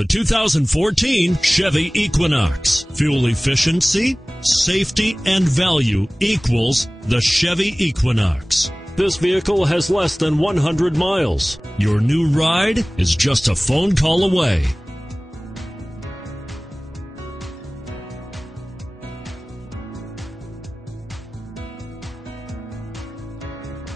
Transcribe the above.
The 2014 Chevy Equinox. Fuel efficiency, safety, and value equals the Chevy Equinox. This vehicle has less than 100 miles. Your new ride is just a phone call away.